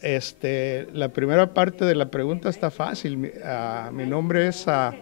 Este, la primera parte de la pregunta está fácil. Mi, ah, nombre es ah,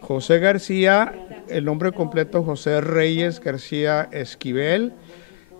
José García, el nombre completo José Reyes García Esquivel.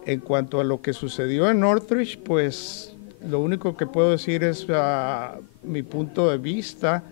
En cuanto a lo que sucedió en Northridge, pues lo único que puedo decir es ah, mi punto de vista.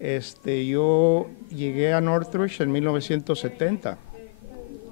Este, yo llegué a Northridge en 1970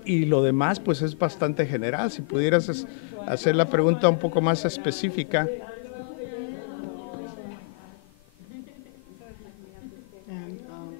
y lo demás pues es bastante general. Si pudieras hacer la pregunta un poco más específica. And um,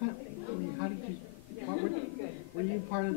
how, I mean, how did you? What, were, were you part of?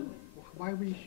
Why were you shooting at Northridge? You- you-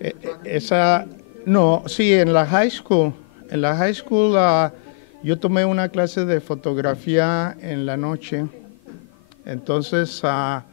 Eh, eh, esa, no, sí, en la high school. En la high school ah, yo tomé una clase de fotografía en la noche. Entonces, ah,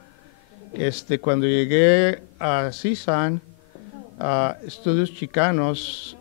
este, cuando llegué a CISAN, a Estudios Chicanos,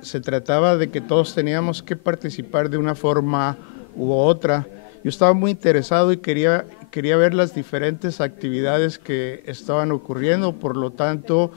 se trataba de que todos teníamos que participar de una forma u otra. Yo estaba muy interesado y quería, quería ver las diferentes actividades que estaban ocurriendo, por lo tanto,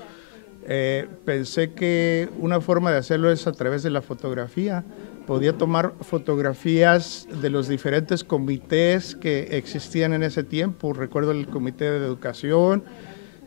eh, pensé que una forma de hacerlo es a través de la fotografía. Podía tomar fotografías de los diferentes comités que existían en ese tiempo. Recuerdo el comité de educación,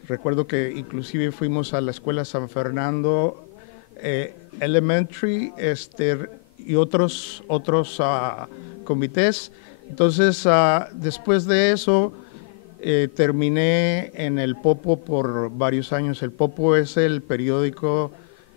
recuerdo que inclusive fuimos a la escuela San Fernando eh, Elementary este, y otros, otros ah, comités. Entonces, ah, después de eso, eh, terminé en el Popo por varios años. El Popo es el periódico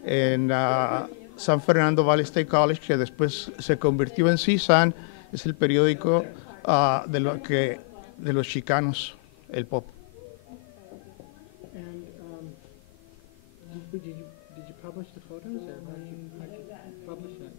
en ah, San Fernando Valley State College que después se convirtió en CSAN. Es el periódico ah, de, lo que, de los chicanos, el Popo. Um, did you or how did you, how did you publish that?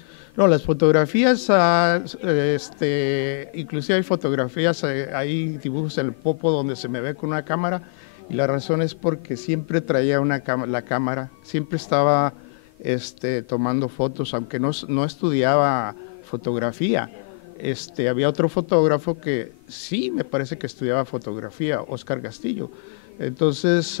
No, las fotografías, ah, este, inclusive hay fotografías, eh, hay dibujos en el popo donde se me ve con una cámara y la razón es porque siempre traía una la cámara, siempre estaba este, tomando fotos, aunque no, no estudiaba fotografía. Este, había otro fotógrafo que sí me parece que estudiaba fotografía, Oscar Castillo. Entonces,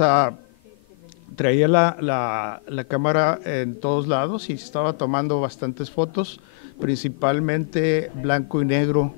ah, traía la, la- la cámara en todos lados y estaba tomando bastantes fotos, principalmente blanco y negro.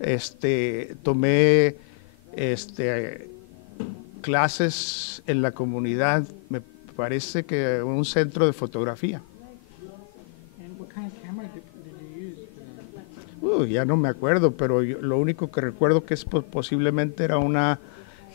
Este, tomé este, clases en la comunidad, me parece que un centro de fotografía. Ya no me acuerdo, pero yo- lo único que recuerdo que es po- posiblemente era una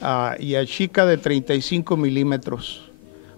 ah, Yashica de 35 milímetros,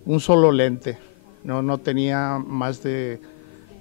un solo lente. No, no tenía más de,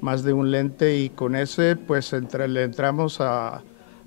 más de un lente y con ese pues entre- le entramos a,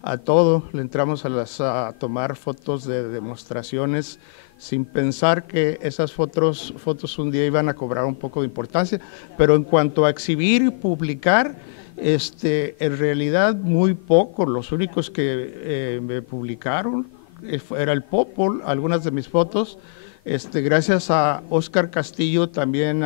a todo, le entramos a, tomar fotos de demostraciones sin pensar que esas fotos, fotos un día iban a cobrar un poco de importancia, pero en cuanto a exhibir y publicar, este, en realidad muy poco, los únicos que eh, me publicaron eh, era el Popol, algunas de mis fotos, este, gracias a Oscar Castillo también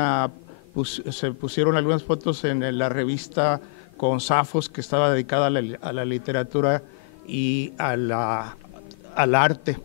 pus- se pusieron algunas fotos en, la revista con Safos que estaba dedicada a la, literatura y al arte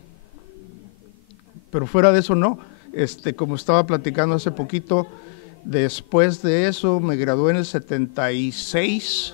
pero fuera de eso no. Este, como estaba platicando hace poquito, después de eso me gradué en el 76,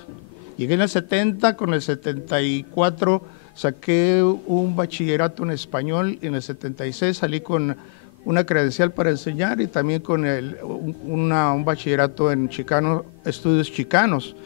llegué en el 70, con el 74 saqué un bachillerato en español en el 76 salí con una credencial para enseñar y también con el, un, una- un bachillerato en chicano, estudios chicanos.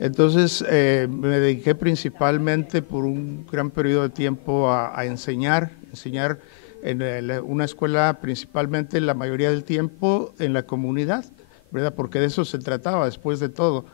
Entonces eh, me dediqué principalmente por un gran periodo de tiempo a, a enseñar, enseñar en el- una escuela principalmente la mayoría del tiempo en la comunidad, ¿verdad? Porque de eso se trataba después de todo.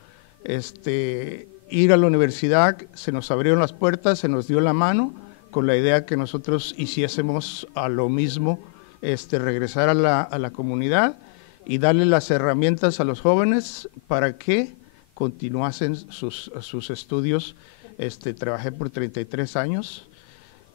Este, ir a la universidad, se nos abrieron las puertas, se nos dio la mano con la idea que nosotros hiciésemos a lo mismo, este, regresar a la, a la comunidad y darle las herramientas a los jóvenes para que continuasen sus, sus estudios. Este, trabajé por 33 años,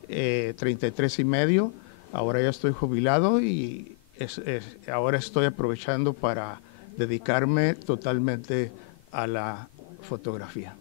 eh, 33 y medio, ahora ya estoy jubilado y ahora estoy aprovechando para dedicarme totalmente a la fotografía.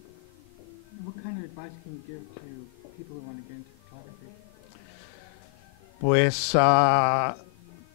Pues ah,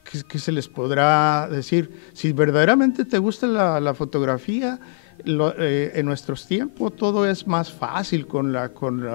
¿qué, se les podrá decir? Si verdaderamente te gusta la, fotografía, eh, en nuestros tiempos todo es más fácil con, la, con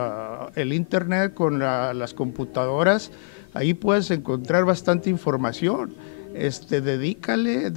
el internet, con las computadoras. Ahí puedes encontrar bastante información. Este, dedícale,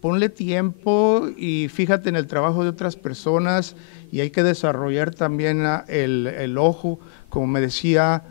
ponle tiempo y fíjate en el trabajo de otras personas y hay que desarrollar también el, ojo, como me decía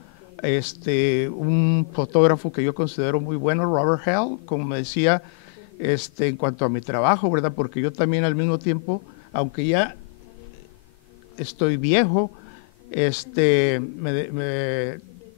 este, un fotógrafo que yo considero muy bueno, Robert Hell, como me decía, este, en cuanto a mi trabajo, ¿verdad? Porque yo también al mismo tiempo, aunque ya estoy viejo, este,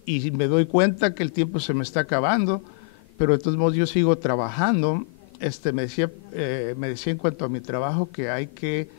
y me doy cuenta que el tiempo se me está acabando, pero de todos modos yo sigo trabajando. Este, me, decía, eh, me decía en cuanto a mi trabajo que hay que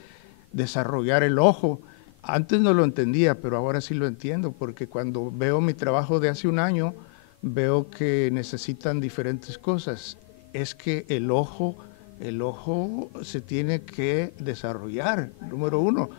desarrollar el ojo antes no lo entendía, pero ahora sí lo entiendo, porque cuando veo mi trabajo de hace un año, veo que necesitan diferentes cosas. Es que el ojo, el ojo se tiene que desarrollar, número uno.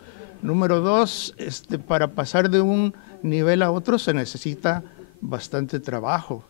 Número dos, este, para pasar de un nivel a otro se necesita bastante trabajo.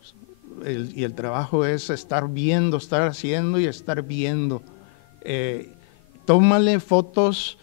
Y el trabajo es estar viendo, estar haciendo y estar viendo. Eh, tómale fotos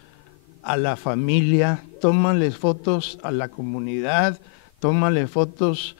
a la familia, tómale fotos a la comunidad, tómale fotos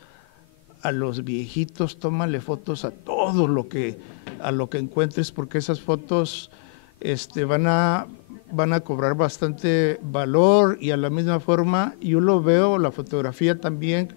a los viejitos, tómale fotos a todo lo que a lo que encuentres porque esas fotos este, van a van a cobrar bastante valor y a la misma forma yo lo veo la fotografía también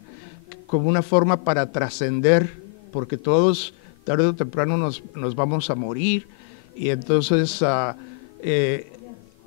como una forma para trascender porque todos tarde o temprano nos, vamos a morir y entonces uh, eh,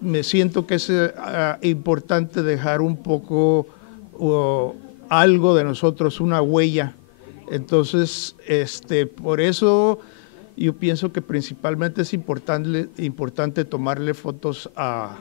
me siento que es ah, importante dejar un poco algo de nosotros, una huella. Entonces, este, por eso yo pienso que principalmente es importante, importante tomarle fotos a,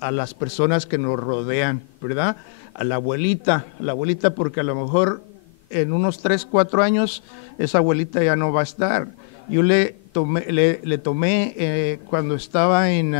a las personas que nos rodean, ¿verdad? A la abuelita, la abuelita porque a lo mejor en unos 3, 4 años esa abuelita ya no va a estar. Yo le tomé, le, tomé eh, cuando estaba en...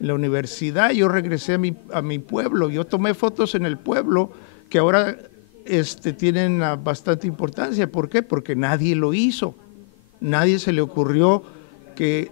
La universidad, yo regresé a mi, pueblo, yo tomé fotos en el pueblo que ahora este, tienen bastante importancia. ¿Por qué? Porque nadie lo hizo. Nadie se le ocurrió que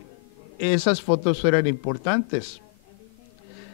esas fotos eran importantes.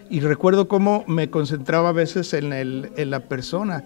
Y recuerdo cómo me concentraba a veces en la persona,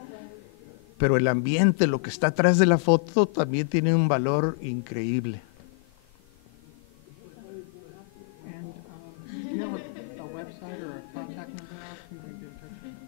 pero el ambiente, lo que está atrás de la foto, también tiene un valor increíble.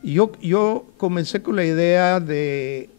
yo, yo comencé con la idea de,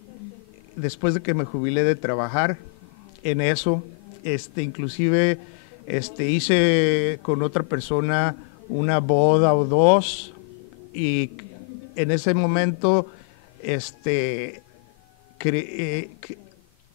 después de que me jubilé de trabajar en eso, este, inclusive este, hice con otra persona una boda o dos y en ese momento este, eh,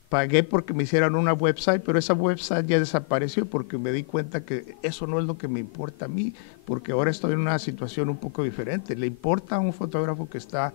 pagué porque me hicieran una website, pero esa website ya desapareció porque me di cuenta que eso no es lo que me importa a mí, porque ahora estoy en una situación un poco diferente. Le importa a un fotógrafo que está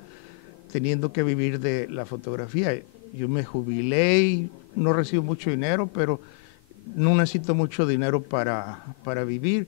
teniendo que vivir de la fotografía. Yo me jubilé no recibo mucho dinero, pero no necesito mucho dinero para, para vivir.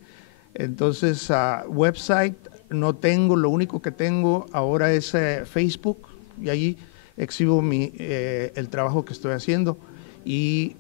Entonces, uh, website no tengo, lo único que tengo ahora es eh, Facebook y ahí exhibo mi, eh, el trabajo que estoy haciendo y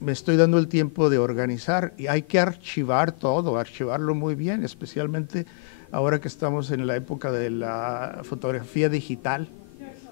me estoy dando el tiempo de organizar y hay que archivar todo, archivarlo muy bien, especialmente ahora que estamos en la época de la fotografía digital,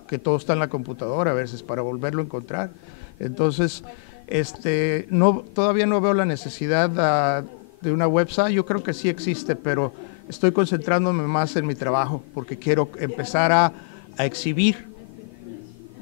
que todo está en la computadora a veces para volverlo a encontrar. Entonces, este, no, todavía no veo la necesidad ah, de una website, yo creo que sí existe, pero estoy concentrándome más en mi trabajo porque quiero empezar a, a exhibir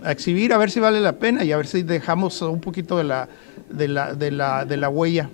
a exhibir, a ver si vale la pena y a ver si dejamos un poquito de la, de la, de la, de la huella.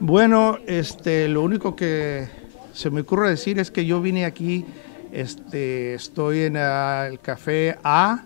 Bueno, este, lo único que se me ocurre decir es que yo vine aquí, este, estoy en el café A,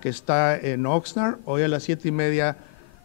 que está en Oxnard. Hoy a las siete y media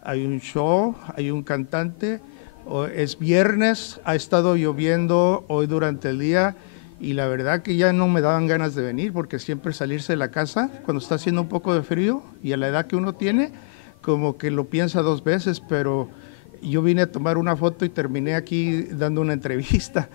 hay un show, hay un cantante es viernes, ha estado lloviendo hoy durante el día y la verdad que ya no me daban ganas de venir porque siempre salirse de la casa cuando está haciendo un poco de frío y a la edad que uno tiene, como que lo piensa dos veces, pero yo vine a tomar una foto y terminé aquí dando una entrevista.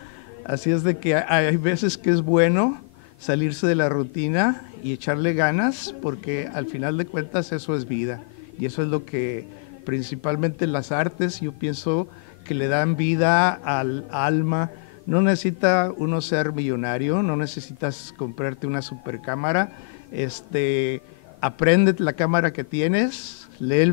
Así es de que hay veces que es bueno salirse de la rutina y echarle ganas, porque al final de cuentas eso es vida. Y eso es lo que principalmente las artes, yo pienso que le dan vida al alma. No necesita uno ser millonario, no necesitas comprarte una super cámara. Este, aprende la cámara que tienes, lee el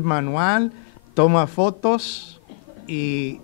manual, toma fotos y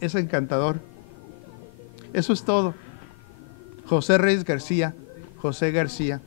es encantador. Eso es todo. José Reyes García, José García.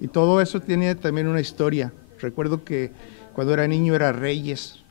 Y todo eso tiene también una historia. Recuerdo que cuando era niño era Reyes,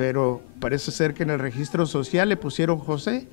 pero parece ser que en el registro social le pusieron José.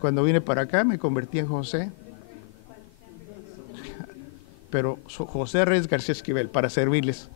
Cuando vine para acá me convertí en José. Pero José Reyes García Esquivel, para servirles.